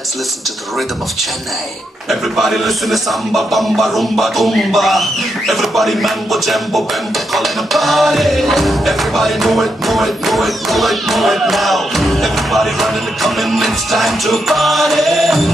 listen to the rhythm of Chennai. Everybody listen to samba, bamba, rumba, tumba. Everybody mambo, jambo, bambo, calling a party. Everybody know it, know it, know it, know it, know it now. Everybody running and coming, it's time to party.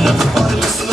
Everybody listen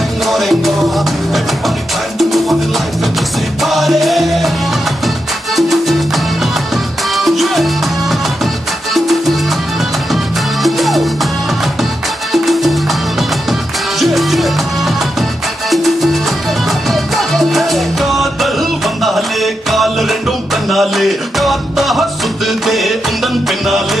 ரெண்டும் தன்னாலே காத்தாக சுத்துதே உந்தன் பின்னாலே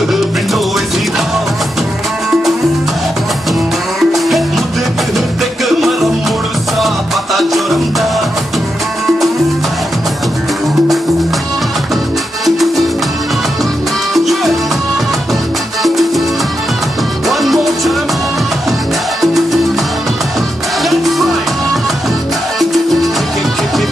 Every noise he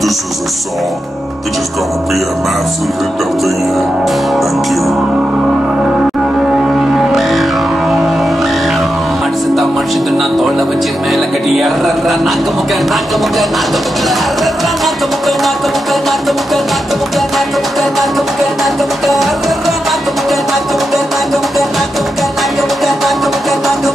this is a song which is gonna be a massive hit of the year. Thank you. மனுஷன் மனுஷன் நான் தோல்ல வச்சு மேல கட்டி அர்ற நாக்க முக்க நாக்க முக்க நாக்க முக்க அர்ற நாக்க முக்க நாக்க முக்க நாக்க முக்க நாக்க முக்க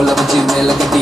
மனுஷன் வச்சு மேல கட்டி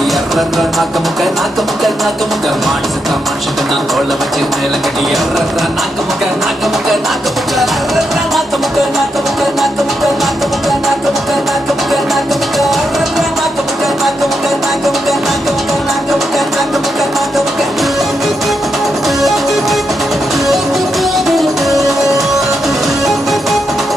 நாக்க முக்க நாக்க முக்க நாக்க முக்க மாடு செத்தா மனுஷன் நான் தோல்ல வச்சு மேல கட்டி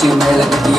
வச்சு மேல கட்டி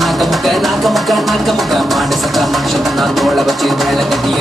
நாக்க முக்க நாக்க முக்க நாக்க முக்க மாட்டு சத்த மனுஷன் நான் தோலை வச்சு மேல கட்டி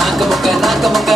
நாக்க முக்க நாக்க முக்க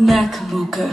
Nakamuka.